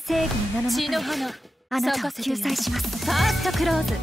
正義の名の血の花あなたを救済します。ファーストクローズ。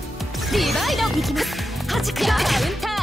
リバイド。行きます。弾くカウンター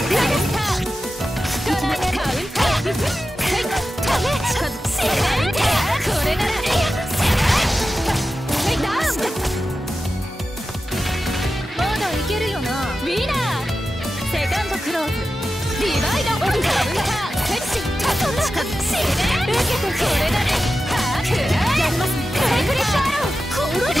ズリバイドカウンターセクシー。タコ近づくしね受けてこれならはく。らえやりますね。サイクリッドア。ローコール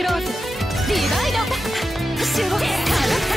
クローズリバイド。集合カウンタ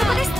ーです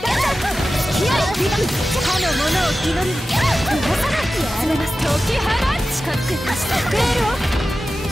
ダンサーヒアリ歯のものを祈るうなさないやめます解き放ち近づくベールを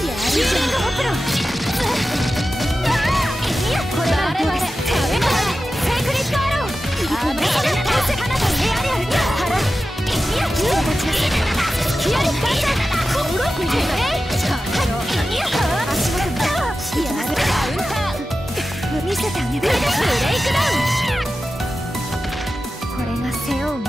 やるじゃんホプロン